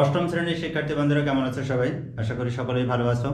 অষ্টম শ্রেণির শিক্ষার্থী বন্ধুরা, কেমন আছো সবাই? আশা করি সকলেই ভালো আছো।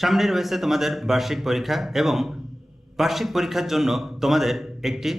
সামনে রয়েছে তোমাদের বার্ষিক পরীক্ষা এবং বার্ষিক পরীক্ষার জন্য তোমাদের একটি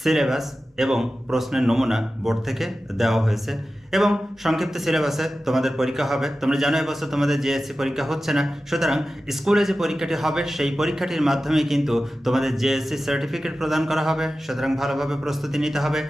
সিলেবাস এবং প্রশ্নের নমুনা বোর্ড থেকে দেওয়া হয়েছে এবং সংক্ষিপ্ত সিলেবাসে তোমাদের পরীক্ষা হবে। তোমরা জানো এবছর তোমাদের জেএসসি পরীক্ষা হচ্ছে না। সুতরাং স্কুলে যে পরীক্ষাটি হবে, সেই পরীক্ষাটির মাধ্যমে কিন্তু তোমাদের জেএসসি সার্টিফিকেট প্রদান করা হবে। সুতরাং ভালোভাবে প্রস্তুতি নিতে হবে।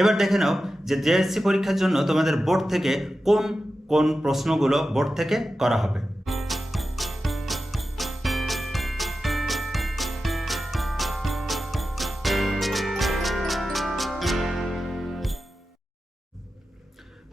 এবার দেখে নাও যে জেএসসি পরীক্ষার জন্য তোমাদের বোর্ড থেকে কোন কোন প্রশ্নগুলো বোর্ড থেকে করা হবে।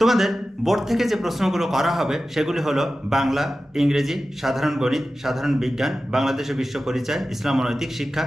তোমাদের বোর্ড থেকে যে প্রশ্নগুলো করা হবে সেগুলি হলো বাংলা, ইংরেজি, সাধারণ গণিত, সাধারণ বিজ্ঞান বাংলাদেশের বিশ্ব পরিচয়, ইসলাম নৈতিক শিক্ষা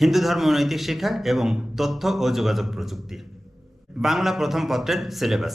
হিন্দু ধর্ম নৈতিক শিক্ষা এবং তথ্য ও যোগাযোগ প্রযুক্তি। বাংলা প্রথম পত্রের সিলেবাস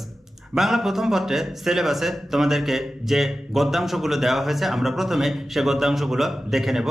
বাংলা প্রথম পত্রে সিলেবাসে তোমাদেরকে যে গদ্যাংশগুলো দেওয়া হয়েছে, আমরা প্রথমে সে গদ্যাংশগুলো দেখে নেব।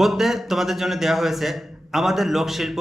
গদ্যে তোমাদের জন্য দেওয়া হয়েছে, আমাদের লোকশিল্প,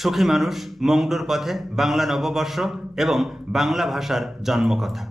সুখী মানুষ, মংডুর পথে বাংলা নববর্ষ এবং বাংলা ভাষার জন্মকথা।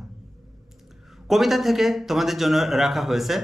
কবিতা থেকে তোমাদের জন্য রাখা হয়েছে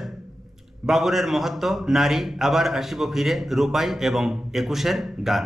বাবরের মহত্ব, নারী, আবার আসিব ফিরে রূপাই এবং একুশের গান।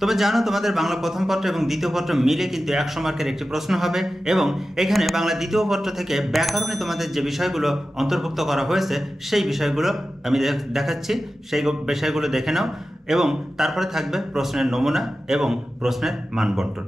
তবে জানো, তোমাদের বাংলা প্রথম পত্র এবং দ্বিতীয় পত্র মিলে কিন্তু একশো মার্কের একটি প্রশ্ন হবে এবং এখানে বাংলা দ্বিতীয় পত্র থেকে ব্যাকরণে তোমাদের যে বিষয়গুলো অন্তর্ভুক্ত করা হয়েছে, সেই বিষয়গুলো আমি দেখাচ্ছি। সেই বিষয়গুলো দেখে নাও এবং তারপরে থাকবে প্রশ্নের নমুনা এবং প্রশ্নের মানবন্টন।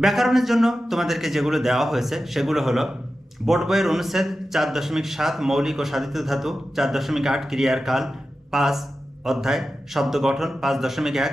ব্যাকরণের জন্য তোমাদেরকে যেগুলো দেওয়া হয়েছে, সেগুলো হলো বোর্ড বইয়ের অনুচ্ছেদ চার দশমিক সাত, মৌলিক ও সাধিত ধাতু, চার দশমিক আট, ক্রিয়ার কাল, পাঁচ অধ্যায়, শব্দ গঠন, পাঁচ দশমিক এক,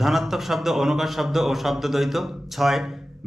ধনাত্মক শব্দ, অনুকার শব্দ ও শব্দ দ্বৈত ছয়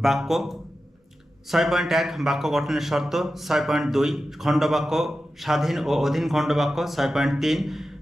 বাক্য, ছয় পয়েন্ট এক, বাক্য গঠনের শর্ত, ছয় পয়েন্ট দুই, খণ্ডবাক্য, স্বাধীন ও অধীন খণ্ডবাক্য, ছয় পয়েন্ট তিন,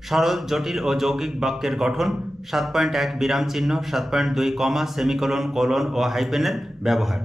সরল, জটিল ও যৌগিক বাক্যের গঠন, সাত পয়েন্ট এক, বিরাম চিহ্ন, সাত পয়েন্ট দুই, কমা, সেমিকোলন, কোলন ও হাইপেনের ব্যবহার।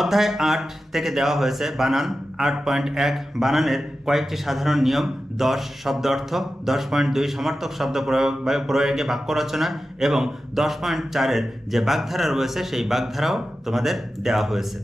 অধ্যায় আট থেকে দেওয়া হয়েছে বানান। আট পয়েন্ট এক, বানানের কয়েকটি সাধারণ নিয়ম, দশ শব্দ অর্থ, দশ পয়েন্ট দুই সমার্থক শব্দ প্রয়োগ প্রয়োগে বাক্য রচনা এবং দশ পয়েন্ট চারের যে বাগধারা রয়েছে সেই বাগধারাও তোমাদের দেওয়া হয়েছে।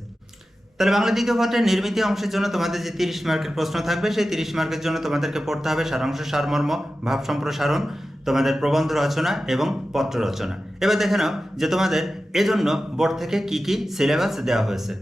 তাহলে বাংলা দ্বিতীয় পত্রের নির্মিতি অংশের জন্য তোমাদের যে তিরিশ মার্কের প্রশ্ন থাকবে, সেই তিরিশ মার্কের জন্য তোমাদেরকে পড়তে হবে সারাংশ সারমর্ম ভাব সম্প্রসারণ তোমাদের প্রবন্ধ রচনা এবং পত্র রচনা। এবার দেখে নাও যে তোমাদের এজন্য বোর্ড থেকে কি কি সিলেবাস দেওয়া হয়েছে।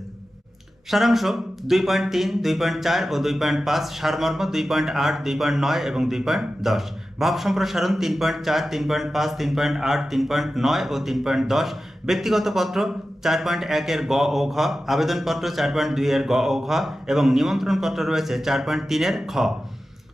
সারাংশ দুই পয়েন্ট তিন, দুই পয়েন্ট চার ও দুই পয়েন্ট পাঁচ, সারমর্ম দুই পয়েন্ট আট, দুই পয়েন্ট নয় এবং দুই পয়েন্ট দশ। ভাব সম্প্রসারণ তিন পয়েন্ট চার, তিন পয়েন্ট পাঁচ, তিন পয়েন্ট আট, তিন পয়েন্ট নয় ও তিন পয়েন্ট দশ। ব্যক্তিগত পত্র চার পয়েন্ট একের গ ও ঘ, আবেদনপত্র চার পয়েন্ট দুইয়ের গ ও ঘ এবং নিমন্ত্রণ পত্র রয়েছে চার পয়েন্ট তিনের খ।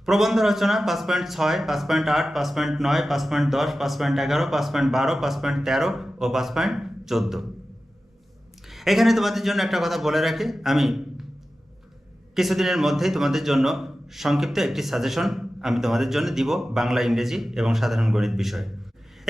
প্রবন্ধ রচনা, পাঁচ পয়েন্ট ছয়, পাঁচ পয়েন্ট আট, পাঁচ পয়েন্ট নয়, পাঁচ পয়েন্ট দশ, পাঁচ পয়েন্ট এগারো, পাঁচ পয়েন্ট বারো, পাঁচ পয়েন্ট তেরো ও পাঁচ পয়েন্ট চোদ্দ। এখানে তোমাদের জন্য একটা কথা বলে রাখি। আমি কিছুদিনের মধ্যেই তোমাদের জন্য সংক্ষিপ্ত একটি সাজেশন আমি তোমাদের জন্য দিব বাংলা, ইংরেজি এবং সাধারণ গণিত বিষয়ে।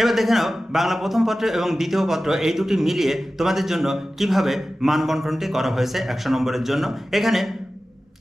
এবার দেখে নাও, বাংলা প্রথম পত্র এবং দ্বিতীয় পত্র এই দুটি মিলিয়ে তোমাদের জন্য কীভাবে মানবন্টনটি করা হয়েছে একশো নম্বরের জন্য। এখানে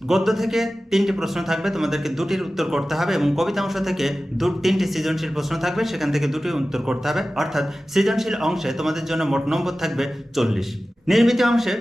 গদ্য থেকে তিনটি প্রশ্ন থাকবে, তোমাদেরকে দুটির উত্তর করতে হবে এবং কবিতা অংশ থেকে দু, তিনটি সৃজনশীল প্রশ্ন থাকবে, সেখান থেকে দুটি উত্তর করতে হবে। অর্থাৎ সৃজনশীল অংশে তোমাদের জন্য মোট নম্বর থাকবে চল্লিশ। নির্মিত অংশে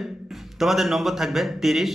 তোমাদের নম্বর থাকবে তিরিশ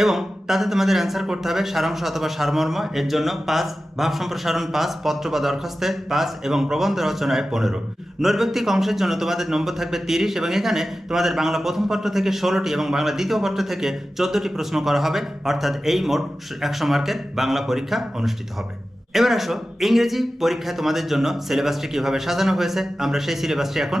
এবং তাতে তোমাদের অ্যান্সার করতে হবে সারাংশ অথবা সারমর্ম। এর জন্য পাঁচ, ভাব সম্প্রসারণ পাঁচ, পত্র বা দরখাস্তে পাঁচ এবং প্রবন্ধ রচনায় পনেরো। নৈর্ব্যক্তিক অংশের জন্য তোমাদের নম্বর থাকবে তিরিশ এবং এখানে তোমাদের বাংলা প্রথম পত্র থেকে ষোলোটি এবং বাংলা দ্বিতীয় পত্র থেকে চোদ্দটি প্রশ্ন করা হবে। অর্থাৎ এই মোট একশো মার্কের বাংলা পরীক্ষা অনুষ্ঠিত হবে। এবার আসো, ইংরেজি পরীক্ষায় তোমাদের জন্য সিলেবাসটি কীভাবে সাজানো হয়েছে? আমরা সেই সিলেবাসটি এখন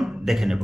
দেখে নেব।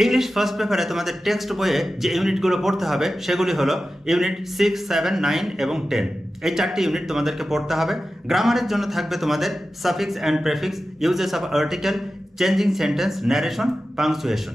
ইংলিশ ফার্স্ট পেপারে তোমাদের টেক্সট বইয়ে যে ইউনিটগুলো পড়তে হবে, সেগুলি হলো ইউনিট সিক্স সেভেন নাইন এবং টেন এই চারটি ইউনিট তোমাদেরকে পড়তে হবে। গ্রামারের জন্য থাকবে তোমাদের suffix and prefix uses of article changing sentence narration punctuation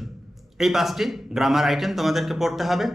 এই পাঁচটি গ্রামার আইটেম তোমাদেরকে পড়তে হবে।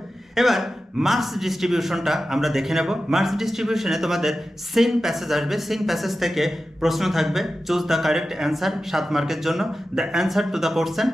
এবার মার্কস ডিস্ট্রিবিউশনটা আমরা দেখে নেব। মার্কস ডিস্ট্রিবিউশনে তোমাদের সেম প্যাসেজ আসবে। সিন প্যাসেজ থেকে প্রশ্ন থাকবে চুজ দ্য কারেক্ট অ্যান্সার সাত মার্কের জন্য। The answer to the question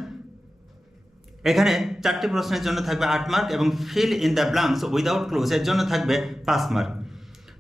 এখানে চারটি প্রশ্নের জন্য থাকবে আট মার্ক এবং fill in the blanks without cloze এর জন্য থাকবে পাঁচ mark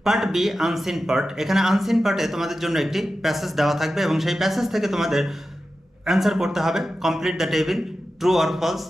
part B unseen part এখানে আনসিন পার্টে তোমাদের জন্য একটি প্যাসেজ দেওয়া থাকবে এবং সেই প্যাসেজ থেকে তোমাদের অ্যান্সার করতে হবে। Complete the table true or false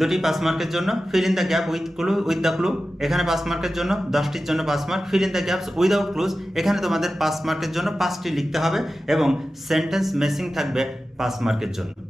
দুটি পাস মার্কের জন্য। Fill in the gap with clue with the clue এখানে পাস মার্কের জন্য, দশটির জন্য pass mark fill in the gaps without clues এখানে তোমাদের পাস মার্কের জন্য পাঁচটি লিখতে হবে এবং সেন্টেন্স মেসিং থাকবে পাস মার্কের জন্য।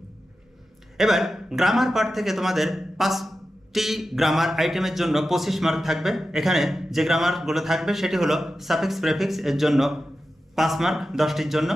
এবার গ্রামার পার্ট থেকে তোমাদের পাঁচটি গ্রামার আইটেমের জন্য পঁচিশ মার্ক থাকবে। এখানে যে গ্রামারগুলো থাকবে সেটি হলো সাফিক্স প্রেফিক্স এর জন্য পাঁচ মার্ক দশটির জন্য।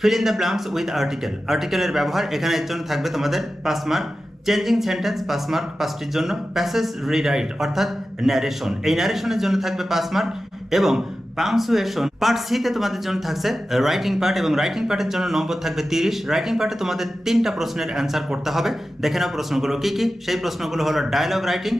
Fill in the blanks with article আর্টিকেলের ব্যবহার এখানে এর জন্য থাকবে তোমাদের পাঁচ মার্ক চেঞ্জিং সেন্টেন্স পাঁচ মার্ক পাঁচটির জন্য। প্যাসেজ রিরাইট অর্থাৎ ন্যারেশন এই ন্যারেশনের জন্য থাকবে পাঁচ মার্ক এবং পাংচুয়েশন পার্ট সিতে তোমাদের জন্য থাকছে রাইটিং পার্ট এবং রাইটিং পার্টের জন্য নম্বর থাকবে তিরিশ। রাইটিং পার্টে তোমাদের তিনটা প্রশ্নের অ্যান্সার করতে হবে। দেখে নাও প্রশ্নগুলো কি কি। সেই প্রশ্নগুলো হলো dialogue writing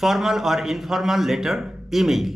formal or informal letter email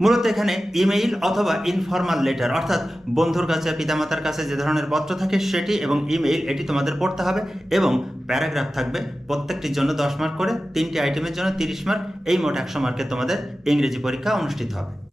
মূলত এখানে ইমেইল অথবা ইনফর্মাল লেটার অর্থাৎ বন্ধুর কাছে, পিতামাতার কাছে যে ধরনের পত্র থাকে সেটি এবং ইমেইল এটি তোমাদের পড়তে হবে এবং প্যারাগ্রাফ থাকবে প্রত্যেকটির জন্য দশ মার্ক করে, তিনটি আইটেমের জন্য তিরিশ মার্ক এই মোট একশো মার্কে তোমাদের ইংরেজি পরীক্ষা অনুষ্ঠিত হবে।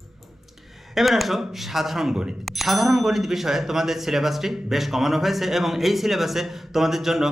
এবার আসো সাধারণ গণিত। সাধারণ গণিত বিষয়ে তোমাদের সিলেবাসটি বেশ কমানো হয়েছে এবং এই সিলেবাসে তোমাদের জন্য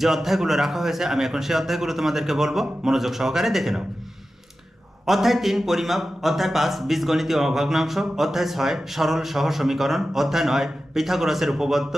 যে অধ্যায়গুলো রাখা হয়েছে, আমি এখন সেই অধ্যায়গুলো তোমাদেরকে বলব। মনোযোগ সহকারে দেখে নাও। অধ্যায় তিন, পরিমাপ। অধ্যায় পাঁচ বীজগণিত ও ভগ্নাংশ অধ্যায় ছয়, সরল সহ সমীকরণ অধ্যায় নয়, পিথাগোরাসের উপপাদ্য।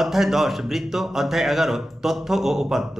অধ্যায় দশ, বৃত্ত। অধ্যায় এগারো, তথ্য ও উপাত্ত।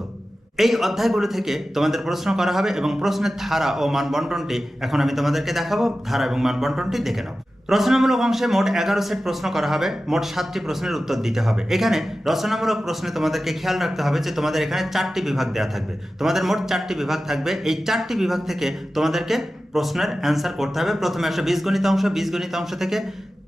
এই অধ্যায়গুলো থেকে তোমাদের প্রশ্ন করা হবে এবং প্রশ্নের ধারা ও মানবন্টনটি এখন আমি তোমাদেরকে দেখাবো। ধারা এবং মানবন্টনটি দেখে নাও। রচনামূলক অংশে মোট এগারো সেট প্রশ্ন করা হবে, মোট সাতটি প্রশ্নের উত্তর দিতে হবে। এখানে রচনামূলক প্রশ্নে তোমাদেরকে খেয়াল রাখতে হবে যে তোমাদের এখানে চারটি বিভাগ দেওয়া থাকবে। তোমাদের মোট চারটি বিভাগ থাকবে। এই চারটি বিভাগ থেকে তোমাদেরকে প্রশ্নের অ্যান্সার করতে হবে। প্রথমে আসে বীজগণিত অংশ। বীজগণিত অংশ থেকে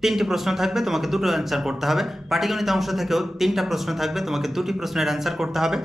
তিনটি প্রশ্ন থাকবে, তোমাকে দুটো অ্যান্সার করতে হবে। পাটিগণিত অংশ থেকেও তিনটা প্রশ্ন থাকবে, তোমাকে দুটি প্রশ্নের অ্যান্সার করতে হবে।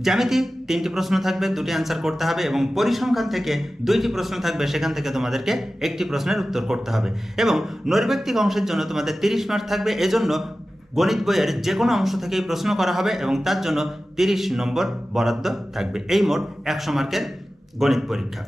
জ্যামিতি, তিনটি প্রশ্ন থাকবে, দুটি অ্যান্সার করতে হবে এবং পরিসংখ্যান থেকে দুইটি প্রশ্ন থাকবে, সেখান থেকে তোমাদেরকে একটি প্রশ্নের উত্তর করতে হবে। এবং নৈর্ব্যক্তিক অংশের জন্য তোমাদের তিরিশ মার্ক থাকবে, এজন্য গণিত বইয়ের যে কোনো অংশ থেকেই প্রশ্ন করা হবে এবং তার জন্য তিরিশ নম্বর বরাদ্দ থাকবে। এই মোট একশো মার্কের গণিত পরীক্ষা।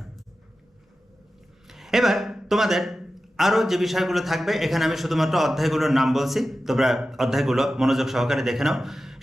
এবার তোমাদের আরও যে বিষয়গুলো থাকবে, এখানে আমি শুধুমাত্র অধ্যায়গুলোর নাম বলছি। তোমরা অধ্যায়গুলো মনোযোগ সহকারে দেখে নাও।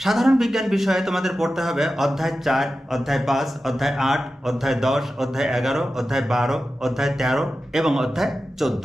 সাধারণ বিজ্ঞান বিষয়ে তোমাদের পড়তে হবে অধ্যায় চার, অধ্যায় পাঁচ, অধ্যায় আট, অধ্যায় দশ, অধ্যায় এগারো, অধ্যায় বারো, অধ্যায় তেরো এবং অধ্যায় চোদ্দ।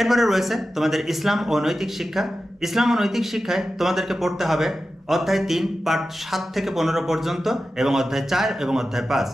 এরপরে রয়েছে তোমাদের ইসলাম ও নৈতিক শিক্ষা। ইসলাম ও নৈতিক শিক্ষায় তোমাদেরকে পড়তে হবে অধ্যায় তিন, পাঠ সাত থেকে পনেরো পর্যন্ত এবং অধ্যায় চার এবং অধ্যায় পাঁচ।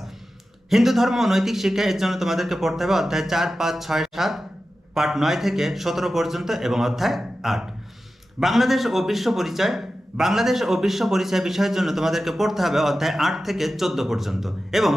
হিন্দু ধর্ম ও নৈতিক শিক্ষা এর জন্য তোমাদেরকে পড়তে হবে অধ্যায় চার, পাঁচ, ছয়, সাত পাঠ নয় থেকে সতেরো পর্যন্ত এবং অধ্যায় আট। বাংলাদেশ ও বিশ্ব পরিচয়, বাংলাদেশ ও বিশ্ব পরিচয় বিষয়ের জন্য তোমাদেরকে পড়তে হবে অধ্যায় আট থেকে চোদ্দ পর্যন্ত এবং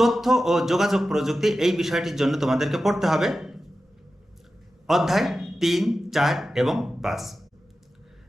তথ্য ও যোগাযোগ প্রযুক্তি এই বিষয়টির জন্য তোমাদেরকে পড়তে হবে অধ্যায় তিন, চার এবং পাঁচ।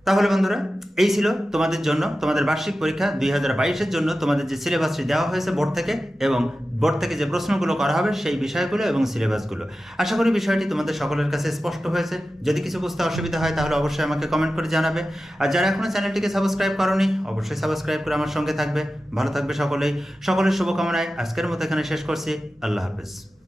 তাহলে বন্ধুরা, এই ছিল তোমাদের জন্য, তোমাদের বার্ষিক পরীক্ষা দুই হাজার বাইশের জন্য তোমাদের যে সিলেবাসটি দেওয়া হয়েছে বোর্ড থেকে এবং বোর্ড থেকে যে প্রশ্নগুলো করা হবে সেই বিষয়গুলো এবং সিলেবাসগুলো আশা করি বিষয়টি তোমাদের সকলের কাছে স্পষ্ট হয়েছে। যদি কিছু বুঝতে অসুবিধা হয় তাহলে অবশ্যই আমাকে কমেন্ট করে জানাবে। আর যারা এখনও চ্যানেলটিকে সাবস্ক্রাইব করনি, অবশ্যই সাবস্ক্রাইব করে আমার সঙ্গে থাকবে। ভালো থাকবে সকলেই। সকলের শুভকামনায় আজকের মতো এখানে শেষ করছি। আল্লাহ হাফেজ।